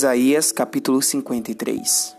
Isaías capítulo 53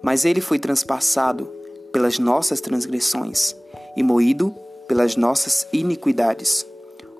Mas ele foi transpassado pelas nossas transgressões e moído pelas nossas iniquidades.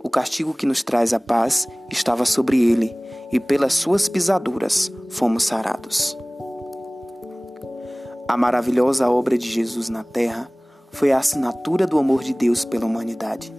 O castigo que nos traz a paz estava sobre ele, e pelas suas pisaduras fomos sarados. A maravilhosa obra de Jesus na terra foi a assinatura do amor de Deus pela humanidade.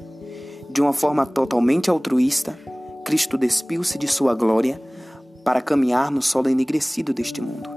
De uma forma totalmente altruísta, Cristo despiu-se de sua glória para caminhar no solo enegrecido deste mundo,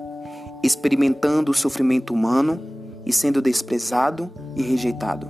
experimentando o sofrimento humano e sendo desprezado e rejeitado.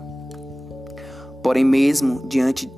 Porém, mesmo diante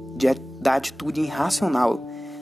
da atitude irracional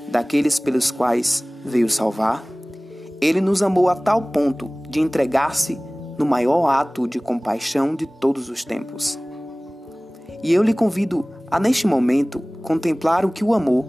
daqueles pelos quais veio salvar, ele nos amou a tal ponto de entregar-se no maior ato de compaixão de todos os tempos. E eu lhe convido a, neste momento, contemplar o que o amor,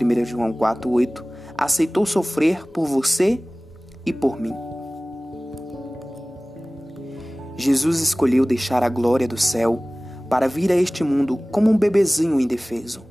1 João 4,8, aceitou sofrer por você e por mim. Jesus escolheu deixar a glória do céu para vir a este mundo como um bebezinho indefeso.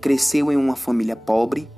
Cresceu em uma família pobre,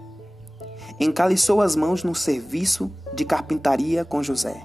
encaliçou as mãos no serviço de carpintaria com José.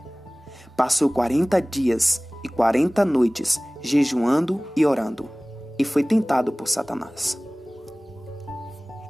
Passou 40 dias e 40 noites jejuando e orando, e foi tentado por Satanás.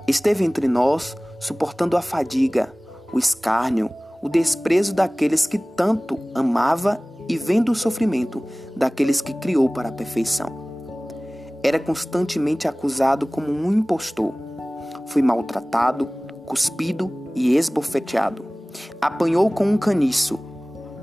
Esteve entre nós suportando a fadiga, o escárnio, o desprezo daqueles que tanto amava e vendo o sofrimento daqueles que criou para a perfeição. Era constantemente acusado como um impostor. Foi maltratado, cuspido e esbofeteado. Apanhou com um caniço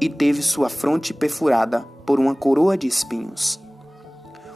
e teve sua fronte perfurada por uma coroa de espinhos.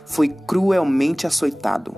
Foi cruelmente açoitado.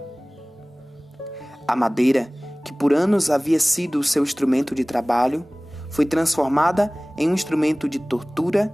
A madeira que por anos havia sido o seu instrumento de trabalho, foi transformada em um instrumento de tortura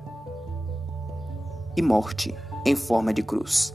e morte em forma de cruz.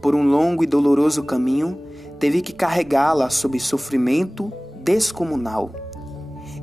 Por um longo e doloroso caminho, teve que carregá-la sob sofrimento descomunal.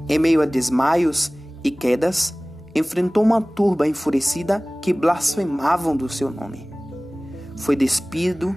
Em meio a desmaios e quedas, enfrentou uma turba enfurecida que blasfemavam do seu nome. Foi despido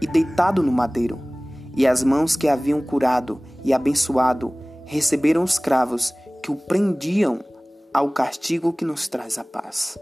e deitado no madeiro e as mãos que haviam curado e abençoado receberam os cravos que o prendiam ao castigo que nos traz a paz.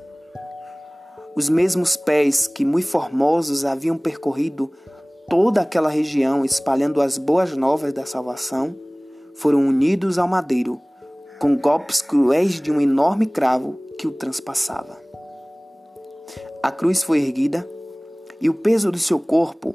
Os mesmos pés que muito formosos haviam percorrido toda aquela região espalhando as boas novas da salvação, foram unidos ao madeiro com golpes cruéis de um enorme cravo que o transpassava. A cruz foi erguida e o peso do seu corpo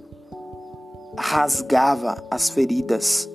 rasgava as feridas.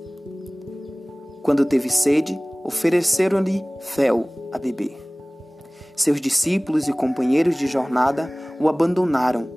Quando teve sede, ofereceram-lhe fel a beber. Seus discípulos e companheiros de jornada o abandonaram,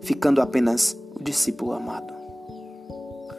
ficando apenas o discípulo amado.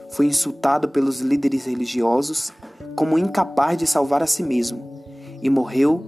Foi insultado pelos líderes religiosos como incapaz de salvar a si mesmo e morreu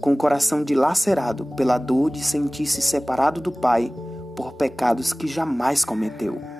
com o coração dilacerado pela dor de sentir-se separado do Pai por pecados que jamais cometeu.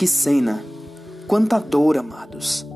Que cena! Quanta dor, amados!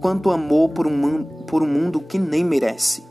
Quanto amor por um, por um mundo que nem merece.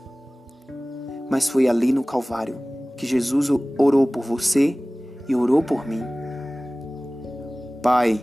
Mas foi ali no Calvário que Jesus orou por você e orou por mim. Pai,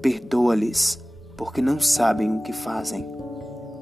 perdoa-lhes, porque não sabem o que fazem.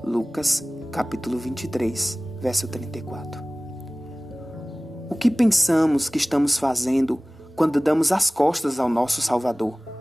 Lucas, capítulo 23, verso 34. O que pensamos que estamos fazendo quando damos as costas ao nosso Salvador?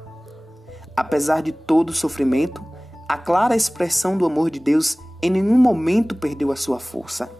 Apesar de todo o sofrimento, a clara expressão do amor de Deus em nenhum momento perdeu a sua força,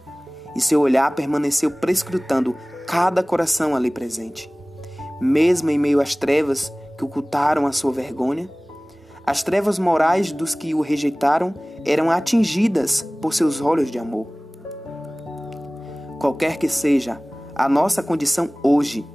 e seu olhar permaneceu prescrutando cada coração ali presente. Mesmo em meio às trevas que ocultaram a sua vergonha, as trevas morais dos que o rejeitaram eram atingidas por seus olhos de amor. Qualquer que seja a nossa condição hoje,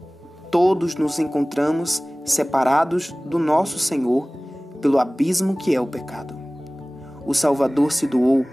todos nos encontramos separados do nosso Senhor pelo abismo que é o pecado. O Salvador se doou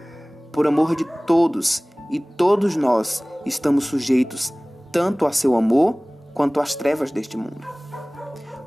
por amor de todos e todos nós estamos sujeitos tanto a seu amor quanto às trevas deste mundo.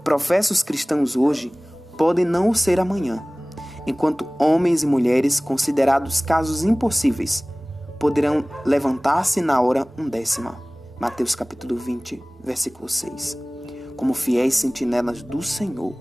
Professos cristãos hoje podem não o ser amanhã, enquanto homens e mulheres considerados casos impossíveis poderão levantar-se na hora undécima. Mateus capítulo 20, versículo 6 como fiéis sentinelas do Senhor.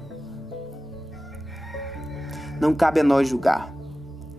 Não cabe a nós julgar.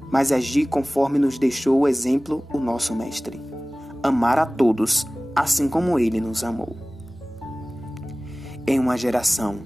mas agir conforme nos deixou o exemplo o nosso Mestre. Amar a todos, assim como ele nos amou. Em uma geração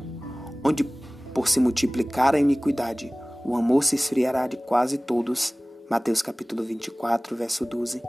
onde, por se multiplicar a iniquidade, o amor se esfriará de quase todos. Mateus capítulo 24, verso 12.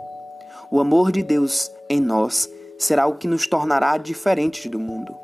O amor de Deus em nós será o que nos tornará diferentes do mundo.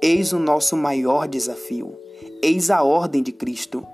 Eis o nosso maior desafio. Eis a ordem de Cristo.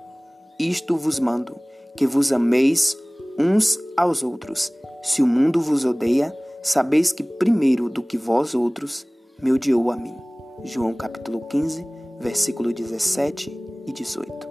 Isto vos mando, que vos ameis uns aos outros. Se o mundo vos odeia, sabeis que primeiro do que vós outros me odiou a mim. João capítulo 15, versículo 17 e 18.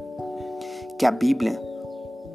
Que a Bíblia,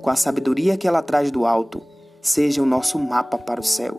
com a sabedoria que ela traz do alto, seja o nosso mapa para o céu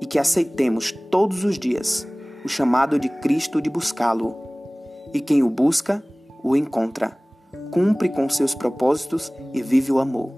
e que aceitemos todos os dias o chamado de Cristo de buscá-lo. E quem o busca, o encontra, cumpre com seus propósitos e vive o amor.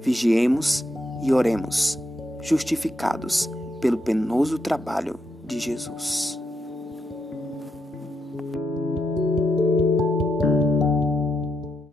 Vigiemos e oremos, justificados pelo penoso trabalho de Jesus.